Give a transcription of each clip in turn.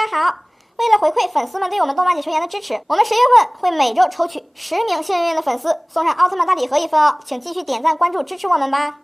大家好！为了回馈粉丝们对我们动漫解说员的支持，我们十月份会每周抽取十名幸运的粉丝，送上奥特曼大礼盒一份哦，请继续点赞关注支持我们吧！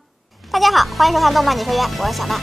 大家好，欢迎收看动漫解说员，我是小曼。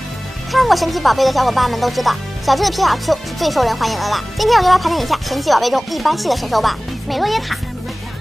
看过神奇宝贝的小伙伴们都知道，小智的皮卡丘是最受人欢迎的啦。今天我就来盘点一下神奇宝贝中一般系的神兽吧。美洛耶塔，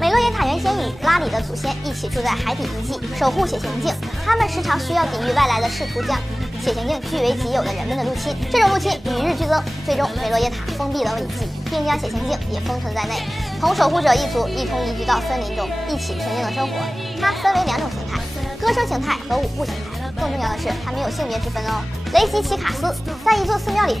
美洛耶塔原先与拉里的祖先一起住在海底遗迹，守护血行镜，他们时常需要抵御外来的试图将。血行径据为己有的人们的入侵，这种入侵与日俱增，最终被洛耶塔封闭了遗迹，并将血行径也封存在内，同守护者一族一同移居到森林中，一起平静的生活。它分为两种形态：歌声形态和舞步形态。更重要的是，它没有性别之分哦。雷吉奇卡斯在一座寺庙里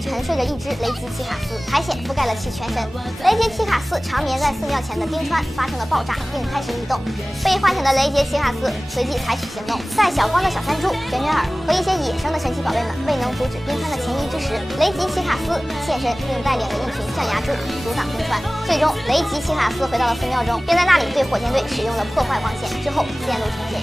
沉睡着一只雷吉奇卡斯，苔藓覆盖了其全身。雷吉奇卡斯长眠在寺庙前的冰川发生了爆炸，并开始移动。被唤醒的雷杰奇卡斯随即采取行动，在小光的小山猪卷卷耳和一些野生的神奇宝贝们未能阻止冰川的前移之时，雷吉奇卡斯现身，并带领着一群象牙猪阻挡冰川。最终，雷吉皮卡斯回到了寺庙中，并在那里对火箭队使用了破坏光线，之后陷入重现。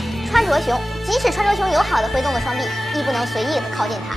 穿着熊，即使穿着熊友好的挥动了双臂，亦不能随意的靠近他。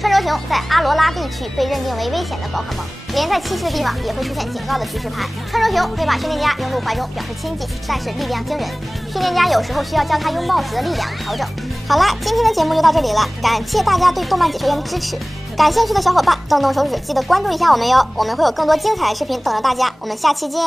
穿着熊在阿罗拉地区被认定为危险的宝可梦，连在栖息的地方也会出现警告的提示牌。穿着熊会把训练家拥入怀中表示亲近，但是力量惊人，训练家有时候需要将它拥抱时的力量调整。好啦，今天的节目就到这里了，感谢大家对动漫解说员的支持。感兴趣的小伙伴动动手指，记得关注一下我们哟，我们会有更多精彩的视频等着大家。我们下期见。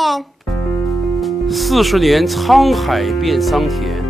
四十年沧海变桑田。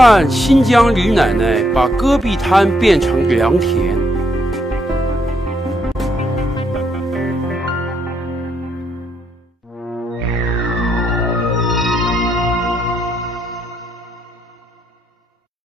看新疆李奶奶把戈壁滩变成良田。